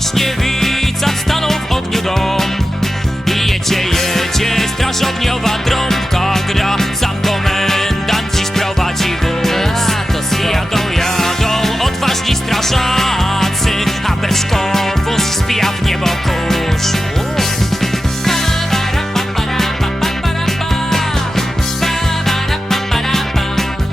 Na śniewicach stanął w ogniu dom. I jecie, jecie straż ogniowa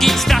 geeks.